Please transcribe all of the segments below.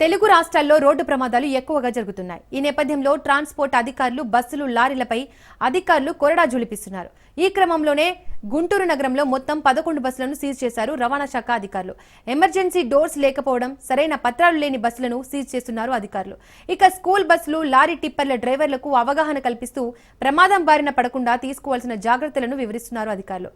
తెలుగు రాష్ట్రాల్లో రోడ్డు ప్రమాదాలు ఎక్కువగా జరుగుతున్నాయి. ఈ నేపథ్యంలో ట్రాన్స్పోర్ట్ అధికారులు బస్సులు లారీలపై అధికారులు కొరడా జులిపిస్తున్నారు ఈ క్రమంలోనే గుంటూరు నగరంలో మొత్తం పదకొండు బస్సులను సీజ్ చేశారు రవాణా శాఖ అధికారులు. ఎమర్జెన్సీ డోర్స్ లేకపోవడం సరైన పత్రాలు లేని బస్సులను సీజ్ చేస్తున్నారు అధికారులు. ఇక స్కూల్ బస్సులు లారీ టిప్పర్ల డ్రైవర్లకు అవగాహన కల్పిస్తూ ప్రమాదం బారిన పడకుండా తీసుకోవాల్సిన జాగ్రత్తలను వివరిస్తున్నారు అధికారులు.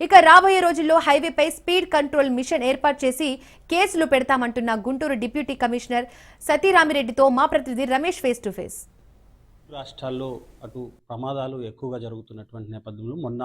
ఇక రాబోయే రోజుల్లో హైవేపై స్పీడ్ కంట్రోల్ మిషన్ ఏర్పాటు చేసి కేసులు పెడతామంటున్న గుంటూరు డిప్యూటీ కమిషనర్ సతీరామిరెడ్డితో మా ప్రతినిధి రమేష్ ఫేస్ టు ఫేస్. రాష్ట్రాల్లో అటు ప్రమాదాలు ఎక్కువగా జరుగుతున్నటువంటి నేపథ్యంలో మొన్న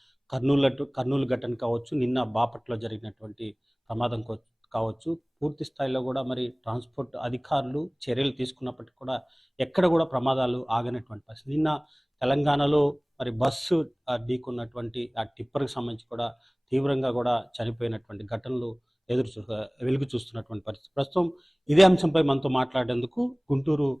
కర్నూలు కర్నూలు ఘటన కావచ్చు నిన్న బాపట్లో జరిగినటువంటి ప్రమాదం కో- కావచ్చు పూర్తి స్థాయిలో కూడా మరి ట్రాన్స్పోర్ట్ అధికారులు చర్యలు తీసుకున్నప్పటికీ కూడా ఎక్కడ కూడా ప్రమాదాలు ఆగనటువంటి పరిస్థితి. నిన్న తెలంగాణలో మరి బస్సు ఢీకున్నటువంటి ఆ టిప్పర్కి సంబంధించి కూడా తీవ్రంగా కూడా చనిపోయినటువంటి ఘటనలు ఎదురు చూ వెలుగు చూస్తున్నటువంటి పరిస్థితి. ప్రస్తుతం ఇదే అంశంపై మనతో మాట్లాడేందుకు గుంటూరు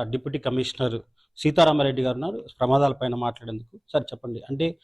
డిప్యూటీ కమిషనర్ సీతారామరెడ్డి గారు ఉన్నారు. ప్రమాదాలపైన మాట్లాడేందుకు. సార్ చెప్పండి. అంటే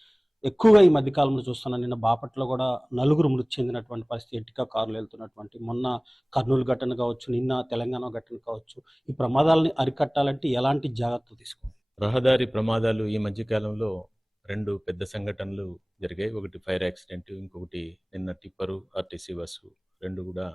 ఎక్కువగా ఈ మధ్యకాలంలో చూస్తున్నాను నిన్న బాపట్లో కూడా నలుగురు మృతి చెందినటువంటి పరిస్థితి. ఎట్టిగా కారులు వెళ్తున్నటువంటి మొన్న కర్నూలు ఘటన కావచ్చు నిన్న తెలంగాణ ఘటన కావచ్చు ఈ ప్రమాదాలని అరికట్టాలంటే ఎలాంటి జాగ్రత్తలు తీసుకోవాలి? రహదారి ప్రమాదాలు ఈ మధ్యకాలంలో రెండు పెద్ద సంఘటనలు జరిగాయి. ఒకటి ఫైర్ యాక్సిడెంట్ ఇంకొకటి నిన్న టిప్పరు ఆర్టీసీ బస్సు. రెండు కూడా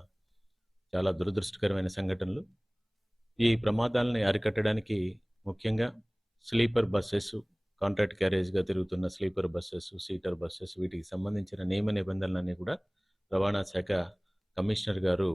చాలా దురదృష్టకరమైన సంఘటనలు. ఈ ప్రమాదాలని అరికట్టడానికి ముఖ్యంగా స్లీపర్ బస్సెస్ కాంట్రాక్ట్ క్యారేజ్గా తిరుగుతున్న స్లీపర్ బస్సెస్ సీటర్ బస్సెస్ వీటికి సంబంధించిన నియమ నిబంధనలన్నీ కూడా రవాణా శాఖ కమిషనర్ గారు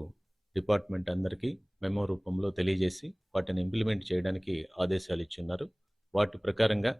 డిపార్ట్మెంట్ అందరికీ మెమో రూపంలో తెలియజేసి వాటిని ఇంప్లిమెంట్ చేయడానికి ఆదేశాలు ఇచ్చున్నారు. వాటి ప్రకారంగా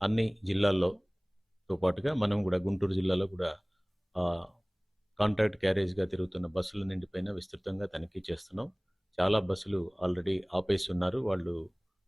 అన్ని జిల్లాల్లోతో పాటుగా మనం కూడా గుంటూరు జిల్లాలో కూడా కాంట్రాక్ట్ క్యారేజ్గా తిరుగుతున్న బస్సుల నిండిపైన విస్తృతంగా తనిఖీ చేస్తున్నాం. చాలా బస్సులు ఆల్రెడీ ఆపేసి ఉన్నారు. వాళ్ళు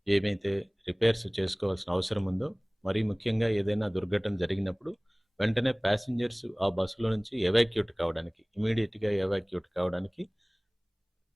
ఏమైతే రిపేర్స్ చేసుకోవాల్సిన అవసరం ఉందో మరీ ముఖ్యంగా ఏదైనా దుర్ఘటన జరిగినప్పుడు వెంటనే ప్యాసింజర్స్ ఆ బస్సులో నుంచి ఎవాక్యూట్ కావడానికి ఇమీడియట్గా ఎవాక్యూట్ కావడానికి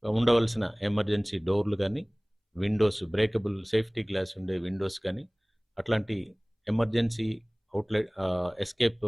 ఉండవలసిన ఎమర్జెన్సీ డోర్లు కానీ విండోస్ బ్రేకబుల్ సేఫ్టీ గ్లాస్ ఉండే విండోస్ కానీ అట్లాంటి ఎమర్జెన్సీ అవుట్లెట్ ఎస్కేప్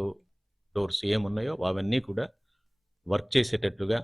డోర్స్ ఏమున్నాయో అవన్నీ కూడా వర్క్ చేసేటట్లుగా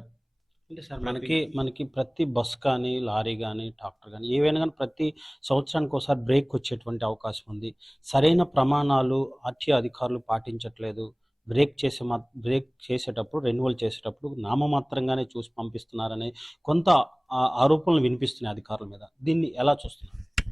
అంటే సార్ మనకి మనకి ప్రతి బస్ కానీ లారీ కానీ ట్రాక్టర్ కానీ ఏవైనా కానీ ప్రతి సంవత్సరానికి ఒకసారి బ్రేక్ వచ్చేటువంటి అవకాశం ఉంది. సరైన ప్రమాణాలు ఆర్టీ అధికారులు పాటించట్లేదు. బ్రేక్ చేసే మా బ్రేక్ చేసేటప్పుడు రెన్యువల్ చేసేటప్పుడు నామమాత్రంగానే చూసి పంపిస్తున్నారనే కొంత ఆ- ఆరోపణలు వినిపిస్తున్నాయి అధికారుల మీద. దీన్ని ఎలా చూస్తున్నారు?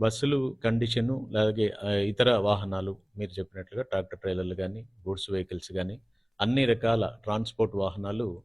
బస్సులు కండిషను అలాగే ఇతర వాహనాలు మీరు చెప్పినట్లుగా ట్రాక్టర్ ట్రైలర్లు కానీ గూడ్స్ వెహికల్స్ కానీ అన్ని రకాల ట్రాన్స్పోర్ట్ వాహనాలు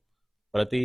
ప్రతి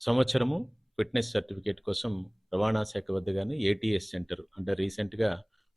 సంవత్సరము ఫిట్నెస్ సర్టిఫికేట్ కోసం రవాణా శాఖ వద్ద కానీ ఏటీఎస్ సెంటర్ అంటే రీసెంట్గా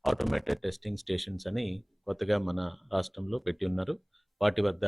ఆటోమేటెడ్ టెస్టింగ్ స్టేషన్స్ అని కొత్తగా మన రాష్ట్రంలో పెట్టి ఉన్నారు. వాటి వద్ద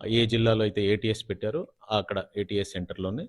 ఏ జిల్లాలో అయితే ఏటీఎస్ పెట్టారో అక్కడ ఏటీఎస్ సెంటర్లోనే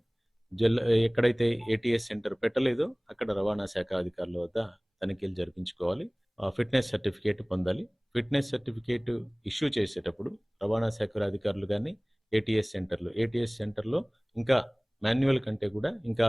జిల్లా ఎక్కడైతే ఏటీఎస్ సెంటర్ పెట్టలేదో అక్కడ రవాణా శాఖ అధికారుల వద్ద తనిఖీలు జరిపించుకోవాలి. ఆ ఫిట్నెస్ సర్టిఫికేట్ పొందాలి. ఫిట్నెస్ సర్టిఫికేట్ ఇష్యూ చేసేటప్పుడు రవాణా శాఖ అధికారులు కానీ ఏటీఎస్ సెంటర్లు. ఏటీఎస్ సెంటర్లో ఇంకా మాన్యువల్ కంటే కూడా ఇంకా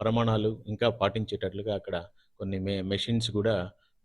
ప్రమాణాలు ఇంకా పాటించేటట్లుగా అక్కడ కొన్ని మే మెషిన్స్ కూడా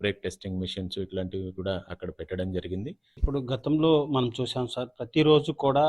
బ్రేక్ టెస్టింగ్ మెషిన్స్ ఇట్లాంటివి కూడా అక్కడ పెట్టడం జరిగింది. ఇప్పుడు గతంలో మనం చూసాం సార్ ప్రతిరోజు కూడా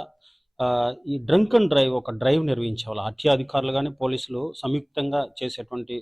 ఈ డ్రంక్ అండ్ డ్రైవ్ ఒక డ్రైవ్ నిర్వహించేవాళ్ళు. ఆర్టీ అధికారులు కానీ పోలీసులు సంయుక్తంగా చేసేటువంటి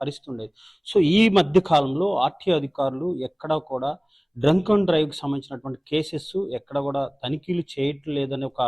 పరిస్థితి ఉండేది. సో ఈ మధ్య కాలంలో ఆర్టీ అధికారులు ఎక్కడా కూడా డ్రంక్ అండ్ డ్రైవ్కి సంబంధించినటువంటి కేసెస్ ఎక్కడ కూడా తనిఖీలు చేయట్లేదని ఒక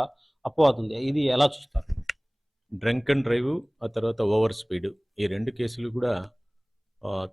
అపవాదం ఉంది. ఇది ఎలా చూస్తారు? డ్రంక్ అండ్ డ్రైవ్ ఆ తర్వాత ఓవర్ స్పీడ్ ఈ రెండు కేసులు కూడా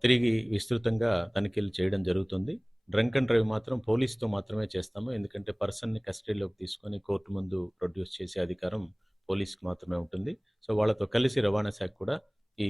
తిరిగి విస్తృతంగా తనిఖీలు చేయడం జరుగుతుంది. డ్రంక్ అండ్ డ్రైవ్ మాత్రం పోలీస్తో మాత్రమే చేస్తాము. ఎందుకంటే పర్సన్ని కస్టడీలోకి తీసుకొని కోర్టు ముందు ప్రొడ్యూస్ చేసే అధికారం పోలీస్కి మాత్రమే ఉంటుంది. సో వాళ్ళతో కలిసి రవాణా శాఖ కూడా ఈ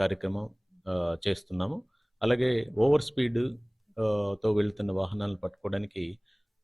కార్యక్రమం చేస్తున్నాము. అలాగే ఓవర్ స్పీడ్ తో వెళ్తున్న వాహనాలను పట్టుకోవడానికి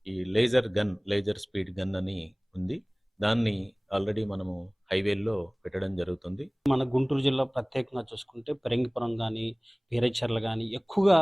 ఈ laser gun laser speed gun అని ఉంది. దాన్ని ఆల్రెడీ మనము హైవేల్లో పెట్టడం జరుగుతుంది. మన గుంటూరు జిల్లా ప్రత్యేకంగా చూసుకుంటే పెరంగిపురం కానీ పేరేచర్ల కానీ ఎక్కువగా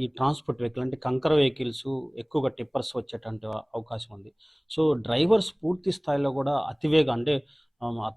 ఈ ట్రాన్స్పోర్ట్ వెహికల్ అంటే కంకర వెహికల్స్ ఎక్కువగా టిప్పర్స్ వచ్చేటువంటి అవకాశం ఉంది. సో డ్రైవర్స్ పూర్తి స్థాయిలో కూడా అతివేగం అంటే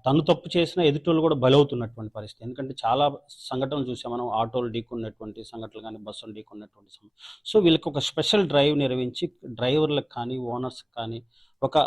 తను తప్పు చేసిన ఎదుటోళ్ళు కూడా బలవుతున్నటువంటి పరిస్థితి. ఎందుకంటే చాలా సంఘటనలు చూసాం మనం. ఆటోలు ఢీకున్నటువంటి సంఘటనలు కానీ బస్సులు ఢీకున్నటువంటి సో వీళ్ళకి ఒక స్పెషల్ డ్రైవ్ నిర్వహించి డ్రైవర్లకు కానీ ఓనర్స్ కానీ ఒక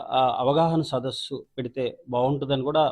అవగాహన సదస్సు పెడితే బాగుంటుందని కూడా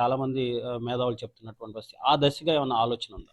చాలామంది మేధావులు చెప్తున్నటువంటి పరిస్థితి. ఆ దశగా ఏమైనా ఆలోచన ఉందా?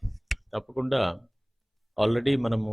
తప్పకుండా. ఆల్రెడీ మనము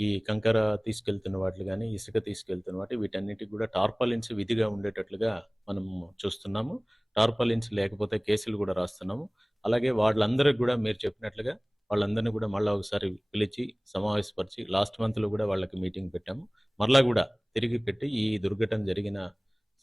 ఈ కంకర తీసుకెళ్తున్న వాటిని కానీ ఇసుక తీసుకెళ్తున్న వాటి వీటన్నిటికి కూడా టార్పాలిన్స్ విధిగా ఉండేటట్లుగా మనము చూస్తున్నాము. టార్పాలిన్స్ లేకపోతే కేసులు కూడా రాస్తున్నాము. అలాగే వాళ్ళందరికి కూడా మీరు చెప్పినట్లుగా వాళ్ళందరినీ కూడా మళ్ళీ ఒకసారి పిలిచి సమావేశపరిచి లాస్ట్ మంత్లో కూడా వాళ్ళకి మీటింగ్ పెట్టాము. మరలా కూడా తిరిగి పెట్టి ఈ దుర్ఘటన జరిగిన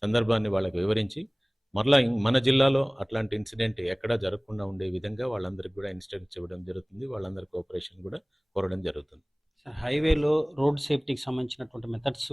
సందర్భాన్ని వాళ్ళకి వివరించి మరలా మన జిల్లాలో అట్లాంటి ఇన్సిడెంట్ ఎక్కడా జరగకుండా ఉండే విధంగా వాళ్ళందరికీ కూడా ఇన్స్ట్రక్ట్ ఇవ్వడం జరుగుతుంది. వాళ్ళందరి కోఆపరేషన్ కూడా కోరడం జరుగుతుంది. హైవేలో రోడ్ సేఫ్టీకి సంబంధించినటువంటి మెథడ్స్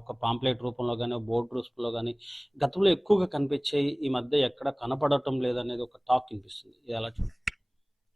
ఒక పాంప్లెట్ రూపంలో కానీ బోర్డు రూపంలో కానీ గతంలో ఎక్కువగా కనిపించాయి. ఈ మధ్య ఎక్కడ కనపడటం లేదనేది ఒక టాక్ వినిపిస్తుంది. ఇది ఎలా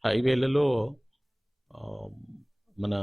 హైవేలలో మన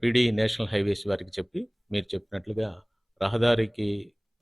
పీడీ నేషనల్ హైవేస్ వారికి చెప్పి మీరు చెప్పినట్లుగా రహదారికి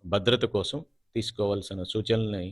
భద్రత కోసం తీసుకోవాల్సిన సూచనల్ని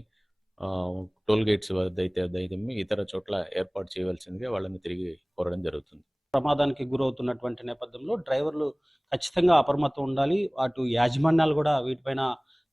టోల్ గేట్స్ వద్ద అయితే అయితే ఇతర చోట్ల ఏర్పాటు చేయవలసిందిగా వాళ్ళని తిరిగి కోరడం జరుగుతుంది. ప్రమాదానికి గురవుతున్నటువంటి నేపథ్యంలో డ్రైవర్లు ఖచ్చితంగా అప్రమత్తం ఉండాలి. అటు యాజమాన్యాలు కూడా వీటిపైన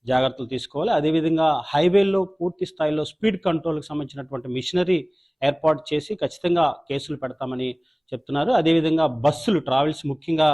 జాగ్రత్తలు తీసుకోవాలి. అదేవిధంగా హైవేల్లో పూర్తి స్థాయిలో స్పీడ్ కంట్రోల్కి సంబంధించినటువంటి మిషనరీ ఏర్పాటు చేసి ఖచ్చితంగా కేసులు పెడతామని చెప్తున్నారు. అదేవిధంగా బస్సులు ట్రావెల్స్ ముఖ్యంగా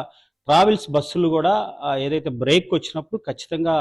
ట్రావెల్స్ బస్సులు కూడా ఏదైతే బ్రేక్ వచ్చినప్పుడు ఖచ్చితంగా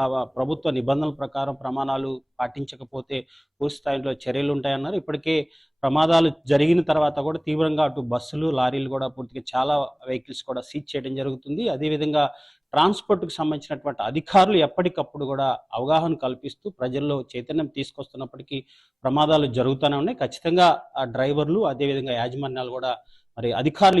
ప్రభుత్వ నిబంధనల ప్రకారం ప్రమాణాలు పాటించకపోతే పూర్తి స్థాయిలో చర్యలు ఉంటాయన్నారు. ఇప్పటికే ప్రమాదాలు జరిగిన తర్వాత కూడా తీవ్రంగా అటు బస్సులు లారీలు కూడా పూర్తిగా చాలా వెహికల్స్ కూడా సీజ్ చేయడం జరుగుతుంది. అదేవిధంగా ట్రాన్స్పోర్ట్కి సంబంధించినటువంటి అధికారులు ఎప్పటికప్పుడు కూడా అవగాహన కల్పిస్తూ ప్రజల్లో చైతన్యం తీసుకొస్తున్నప్పటికీ ప్రమాదాలు జరుగుతూనే ఉన్నాయి. ఖచ్చితంగా ఆ డ్రైవర్లు అదేవిధంగా యాజమాన్యాలు కూడా మరి అధికారులు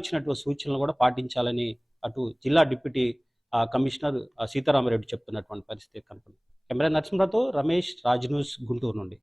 ఇచ్చినటువంటి సూచనలు కూడా పాటించాలని అటు జిల్లా డిప్యూటీ కమిషనర్ సీతారామరెడ్డి చెప్తున్నటువంటి పరిస్థితి కనపడింది కెమెరా నరసింహరావుతో రమేష్ రాజ్ న్యూస్ గుంటూరు నుండి.